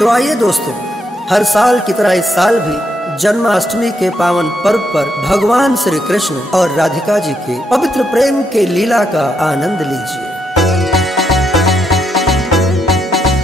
तो आइए दोस्तों, हर साल की तरह इस साल भी जन्माष्टमी के पावन पर्व पर भगवान श्री कृष्ण और राधिका जी के पवित्र प्रेम के लीला का आनंद लीजिए।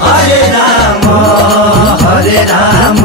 हरे राम हरे राम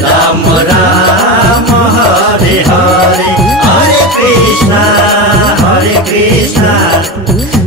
राम राम, हरे हरे हरे कृष्ण हरे कृष्ण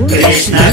कृष्ण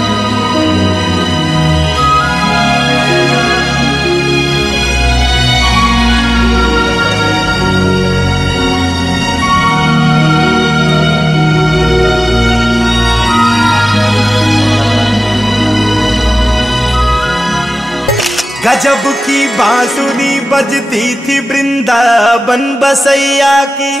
गजब की बांसुरी बजती थी वृंदावन बसैया की।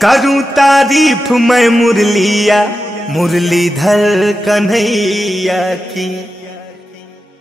करूँ तारीफ़ मैं मुरलिया, मुरलीधर कन्हैया की।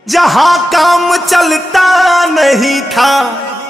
जहाँ काम चलता नहीं था,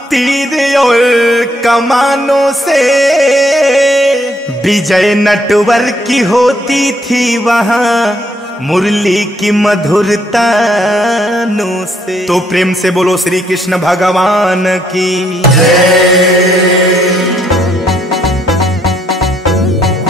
तीर और कमानों से। विजय नटवर की होती थी वहाँ मुरली की मधुरता से। तो प्रेम से बोलो श्री कृष्ण भगवान की।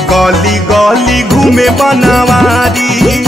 गली गली घूमे बनवारी।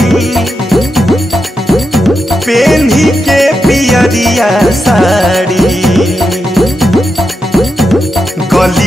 पेन्ही के पियरिया साड़ी।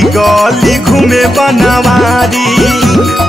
गली गली घूमे बनवारी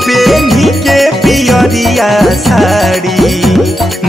पेन्ही के पियरिया साड़ी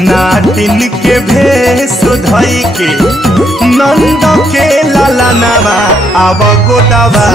नाटिन के भेष धई के नंद के ललनवा आव गोदवा,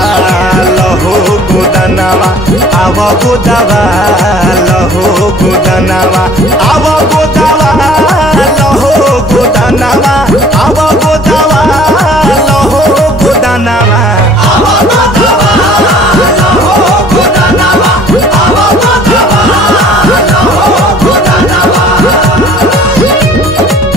लहो गोदनवा, आव गोदवा, लहो गोदनवा, आव गोदवा, लहो गोदनवा, आव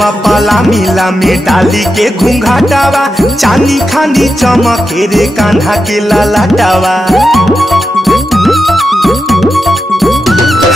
हवा पाला मिला में डाली के घूंघाटावा चांदी खानी चमके रे कान्हा के ललाटावा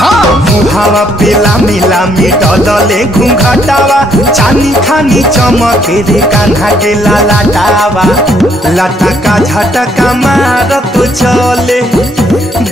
हाँ, मुहावा पेला मिला में डलले घूंघाटावा चांदी खानी चमके रे कान्हा के ललाटावा लटका झटका मारत चले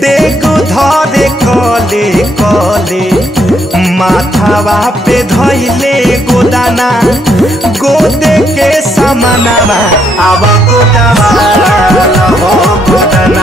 देखो धरे कले कले। माथावा पे धैले गोदाना गोदे के समानावा आवा गोदावा हो गोदानावा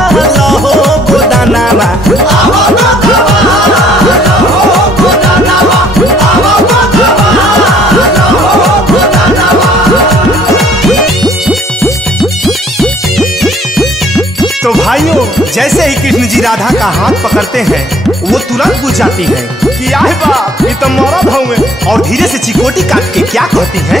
जैसे ही कृष्ण जी राधा का हाथ पकड़ते हैं, वो तुरंत बुझ जाती है, कि आए बाप, ये तो भाव में और धीरे से चिकोटी काट के क्या कहती है?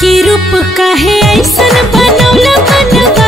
कि रूप काहे ऐसा बनौला बनवारी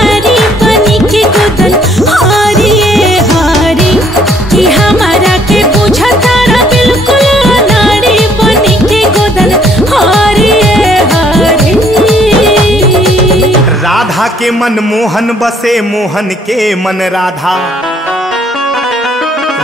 राधा के मन मोहन बसे, मोहन के मन राधा।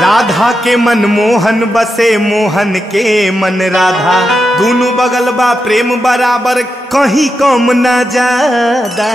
राधा के मन मोहन बसे, मोहन के मन राधा। दोनों बगल बा, प्रेम बराबर, कहीं कम ना ज़्यादा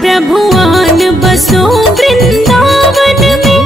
प्रभुआन बसो वृंदावन में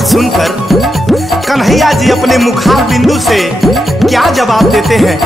सवाल सुनकर कन्हैया जी अपने मुखार बिंदु से क्या जवाब देते हैं?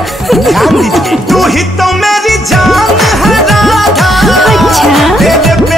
ध्यान दीजिए। तू ही तो मेरी जान है राधा। अच्छा?